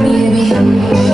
Baby,